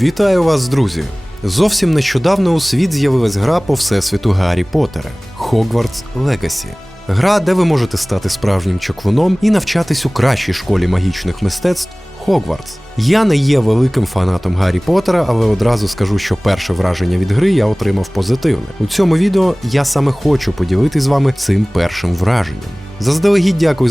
Вітаю вас, друзі! Зовсім нещодавно у світ з'явилась гра по всесвіту Гаррі Поттера Hogwarts Legacy. Гра, де ви можете стати справжнім чаклуном і навчатись у кращій школі магічних мистецтв Хогвартс. Я не є великим фанатом Гаррі Поттера, але одразу скажу, що перше враження від гри я отримав позитивне. У цьому відео я саме хочу поділитись з вами цим першим враженням. Заздалегідь дякую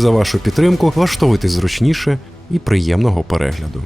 за вашу підтримку, влаштовуйтесь зручніше і приємного перегляду.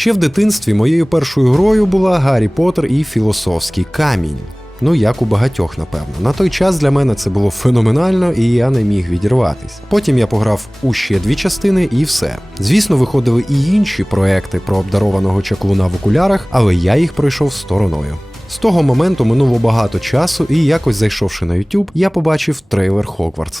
Ще в дитинстві моєю першою грою була Гаррі Поттер і Філософський камінь. Ну, як у багатьох, напевно. На той час для мене це було феноменально, і я не міг відірватись. Потім я пограв у ще дві частини і все. Звісно, виходили і інші проекти про обдарованого чаклуна в окулярах, але я їх пройшов стороною. З того моменту минуло багато часу, і якось зайшовши на YouTube, я побачив трейлер Hogwarts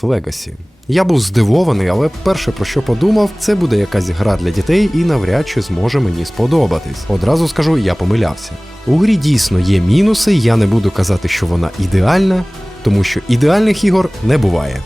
Legacy. Я був здивований, але перше про що подумав, це буде якась гра для дітей і навряд чи зможе мені сподобатись. Одразу скажу, я помилявся. У грі дійсно є мінуси, я не буду казати, що вона ідеальна, тому що ідеальних ігор не буває.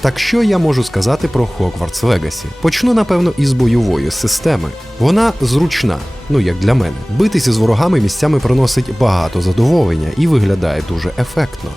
Так що я можу сказати про Hogwarts Legacy? Почну, напевно, із бойової системи. Вона зручна, ну як для мене. Битися з ворогами місцями приносить багато задоволення і виглядає дуже ефектно.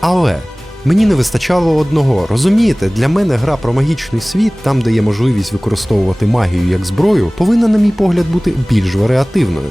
Але мені не вистачало одного. Розумієте, для мене гра про магічний світ, там де є можливість використовувати магію як зброю, повинна, на мій погляд, бути більш варіативною.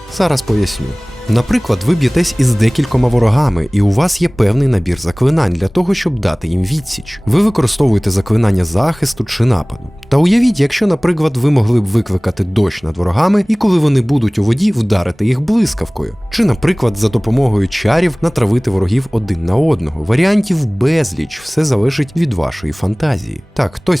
Зараз поясню. Наприклад, ви б'єтесь із декількома ворогами, і у вас є певний набір заклинань для того, щоб дати їм відсіч. Ви використовуєте заклинання захисту чи нападу. Та уявіть, якщо, наприклад, ви могли б викликати дощ над ворогами, і коли вони будуть у воді, вдарити їх блискавкою. Чи, наприклад, за допомогою чарів натравити ворогів один на одного. Варіантів безліч, все залежить від вашої фантазії. Так, хтось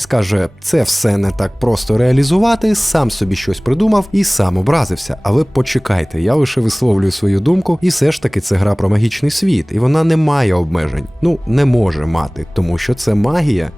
скаже, це все не так просто реалізувати, сам собі щось придумав і сам образився. Але почекайте, я лише висловлюю свою думку, і все ж таки це гра про магічний світ, і вона не має обмежень. Ну, не може мати, тому що це магія.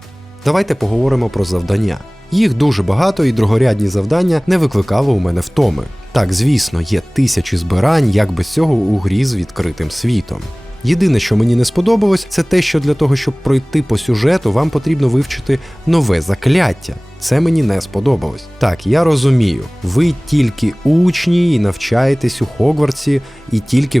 Давайте поговоримо про завдання. Їх дуже багато, і другорядні завдання не викликали у мене втоми. Так, звісно, є тисячі збирань, як без цього у грі з відкритим світом. Єдине, що мені не сподобалось, це те, що для того, щоб пройти по сюжету, вам потрібно вивчити нове закляття. Це мені не сподобалось. Так, я розумію, ви тільки учні і навчаєтесь у Хогвартсі і тільки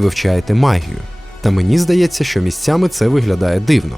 вивчаєте магію. Та мені здається, що місцями це виглядає дивно.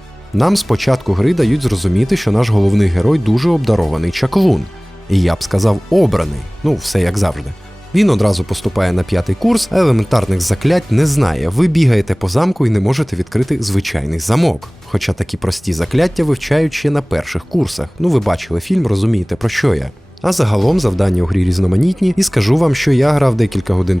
Нам спочатку гри дають зрозуміти, що наш головний герой дуже обдарований чаклун. І я б сказав обраний, ну все як завжди. Він одразу поступає на п'ятий курс, а елементарних заклять не знає. Ви бігаєте по замку і не можете відкрити звичайний замок. Хоча такі прості закляття вивчають ще на перших курсах. Ну ви бачили фільм, розумієте про що я. А загалом завдання у грі різноманітні, і скажу вам, що я грав декілька годин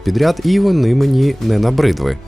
підряд, і вони мені не набридли.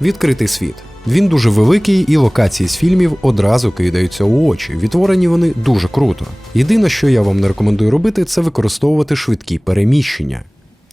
Відкритий світ. Він дуже великий, і локації з фільмів одразу кидаються у очі. Відтворені вони дуже круто. Єдине, що я вам не рекомендую робити, це використовувати швидкі переміщення.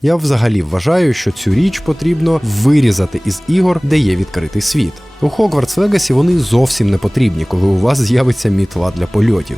Я взагалі вважаю, що цю річ потрібно вирізати із ігор, де є відкритий світ. У Хогвартс Легасі вони зовсім не потрібні, коли у вас з'явиться мітла для польотів.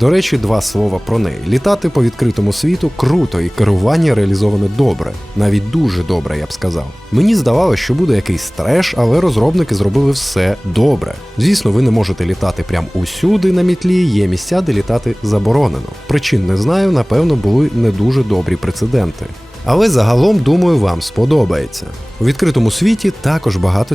До речі, два слова про неї. Літати по відкритому світу круто, і керування реалізоване добре, навіть дуже добре, я б сказав. Мені здавалося, що буде якийсь треш, але розробники зробили все добре. Звісно, ви не можете літати прямо усюди на мітлі, є місця, де літати заборонено. Причин не знаю, напевно, були не дуже добрі прецеденти. Але загалом, думаю, вам сподобається. У відкритому світі також багато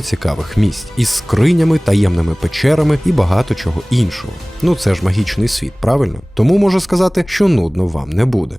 цікавих місць із скринями, таємними печерами і багато чого іншого. Ну це ж магічний світ, правильно? Тому можу сказати, що нудно вам не буде.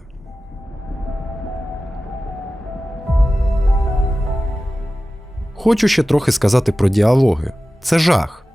Хочу ще трохи сказати про діалоги. Це жах.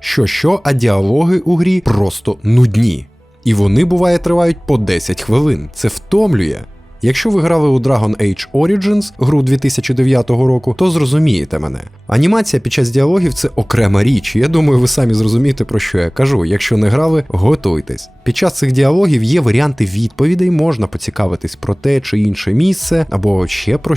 Що що, а діалоги у грі просто нудні. І вони буває тривають по 10 хвилин. Це втомлює. Якщо ви грали у Dragon Age Origins, гру 2009 року, то зрозумієте мене. Анімація під час діалогів це окрема річ. Я думаю, ви самі зрозумієте, про що я кажу. Якщо не грали, готуйтесь. Під час цих діалогів є варіанти відповідей, можна поцікавитись про те чи інше місце або ще про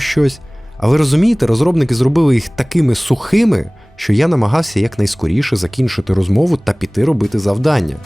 щось. А ви розумієте, розробники зробили їх такими сухими, що я намагався якнайскоріше закінчити розмову та піти робити завдання.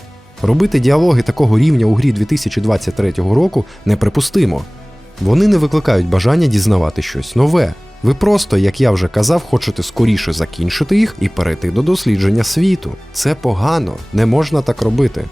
Робити діалоги такого рівня у грі 2023 року неприпустимо. Вони не викликають бажання дізнавати щось нове. Ви просто, як я вже казав, хочете скоріше закінчити їх і перейти до дослідження світу. Це погано, не можна так робити.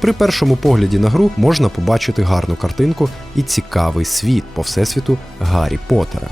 При першому погляді на гру можна побачити гарну картинку і цікавий світ по всесвіту Гаррі Поттера.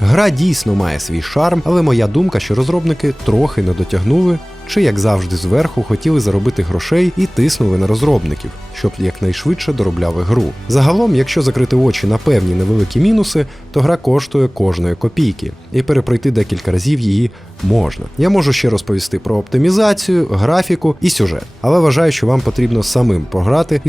Гра дійсно має свій шарм, але моя думка, що розробники трохи не дотягнули, чи як завжди зверху хотіли заробити грошей і тиснули на розробників, щоб якнайшвидше доробляли гру. Загалом, якщо закрити очі на певні невеликі мінуси, то гра коштує кожної копійки, і перепройти декілька разів її можна. Я можу ще розповісти про оптимізацію, графіку і сюжет, але вважаю, що вам потрібно самим пограти і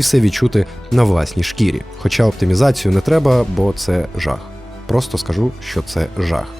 все відчути на власній шкірі. Хоча оптимізацію не треба, бо це жах. Просто скажу, що це жах.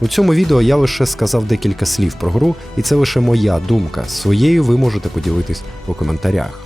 У цьому відео я лише сказав декілька слів про гру, і це лише моя думка. Своєю ви можете поділитись у коментарях.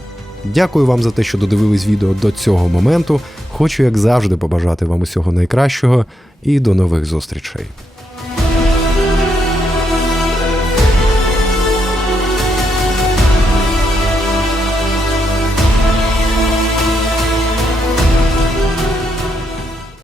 Дякую вам за те, що додивились відео до цього моменту. Хочу, як завжди, побажати вам усього найкращого і до нових зустрічей.